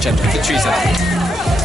gender, the true self.